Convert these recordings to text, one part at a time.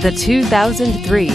the 2003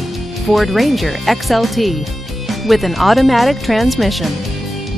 Ford Ranger XLT with an automatic transmission.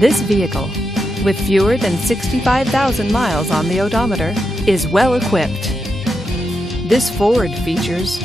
This vehicle, with fewer than 65,000 miles on the odometer, is well equipped. This Ford features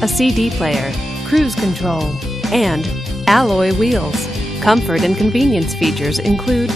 a CD player, cruise control, and alloy wheels. Comfort and convenience features include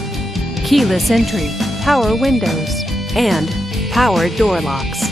keyless entry, power windows, and power door locks.